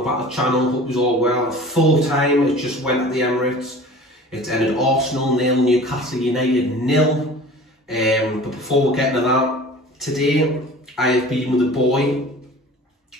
back to the channel. Hope was all well. Full time, it just went at the Emirates. It's ended Arsenal nil, Newcastle United nil. Um, but before we get into that, today I have been with a boy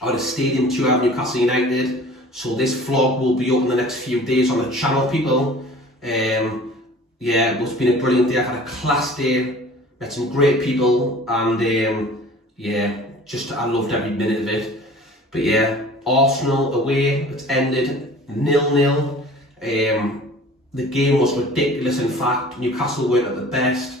at a stadium tour at Newcastle United. So this vlog will be up in the next few days on the channel, people. Um, yeah, it's been a brilliant day. I've had a class day, met some great people, and um, yeah, just I loved every minute of it. But yeah, Arsenal away, it's ended nil-nil. Um, the game was ridiculous, in fact. Newcastle weren't at the best.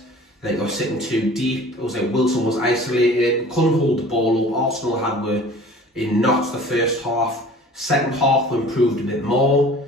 They were sitting too deep. It was like Wilson was isolated, couldn't hold the ball up. Arsenal had were in knots the first half. Second half improved a bit more.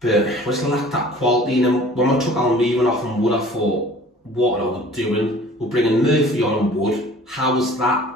But we just lacked that quality. And when we took Almiron off and Wood, I thought, what are we doing? We're bringing Murphy on and Wood. How is that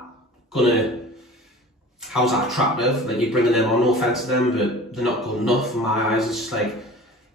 gonna how's that attractive? Like you're bringing them on, no offense to them, but they're not good enough in my eyes. It's just like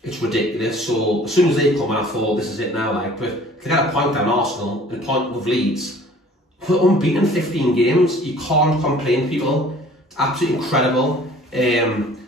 it's ridiculous. So as soon as they come in, I thought this is it now. Like, but to get a point down Arsenal and point with Leeds, we're unbeaten 15 games. You can't complain, people. It's absolutely incredible. Um,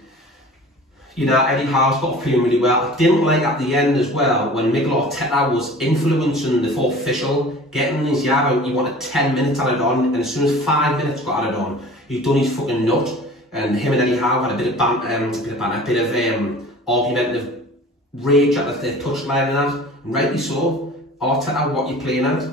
you know, Eddie Howe's got playing really well. I didn't like at the end as well when Mikel Arteta was influencing the fourth official, getting his yard out. He wanted 10 minutes added on, and as soon as five minutes got added on, he'd done his fucking nut. And him and Eddie Howe had a bit of ban um, a bit of ban a bit of um, argumentative rage at the touchline and that. And rightly so. Arteta, what you playing at?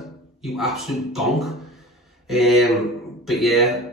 You absolute donk. Um, but yeah,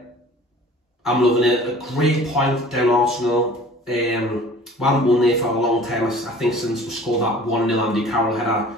I'm loving it. A great point down Arsenal. Um, haven't won there for a long time. I think since we scored that 1-0 Andy Carroll header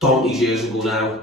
donkeys years ago now.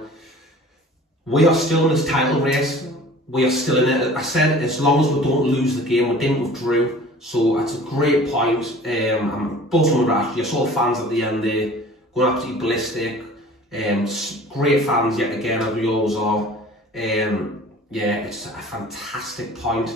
We are still in this title race we are still in it. I said as long as we don't lose the game, we didn't withdraw. So that's a great point. Um, I'm buzzing with actually. I saw fans at the end there going absolutely ballistic. Um, great fans yet again, as we always are. Um, yeah, it's a fantastic point.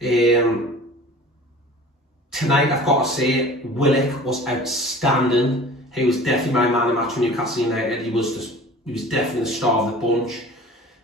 Um, tonight, I've got to say, Willock was outstanding. He was definitely my man in match for Newcastle United. He was just, he was definitely the star of the bunch.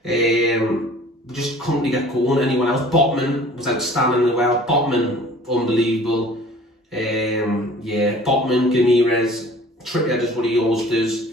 Um, just couldn't get going. Anyone else? Botman was outstanding as well. Botman, unbelievable. Um, yeah, Botman, Guimarães, Trippier does what he always does.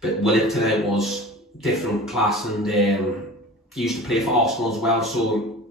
But Willock tonight was different class and um, he used to play for Arsenal as well, so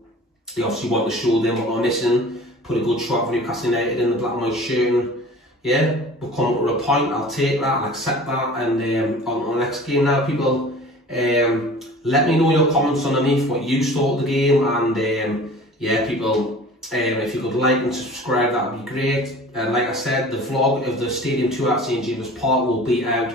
he obviously wanted to show them what they're missing. Put a good shot for Newcastle United in the black and white yeah, we'll come up with a point. I'll take that, I'll accept that. And um, on, on the next game now, people, um, let me know your comments underneath what you thought of the game and um, yeah people um, if you could like and subscribe that would be great and like I said the vlog of the stadium 2 at St James Park will be out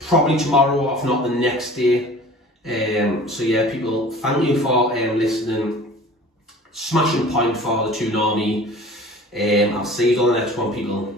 probably tomorrow if not the next day um, so yeah people thank you for um, listening smashing point for the Toon Army um, I'll see you on the next one people